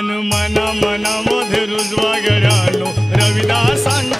मन मन मधे रुजवा गड्यानो रविदासांचा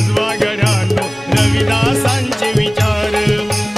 उजवा विचार.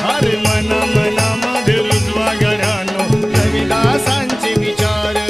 हर मना मना मध्ये उजवा गड्यानो रविदासांचे विचार.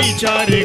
विचार.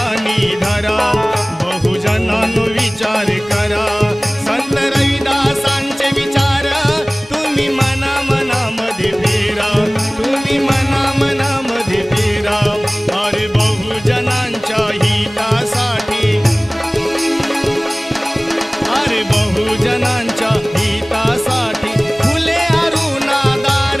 तुमच्या हितासाठी. फुले अरुणा दार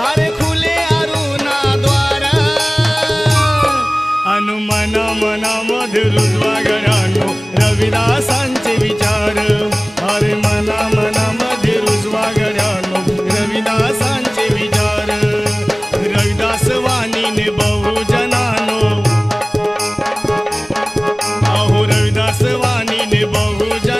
अरे द्वार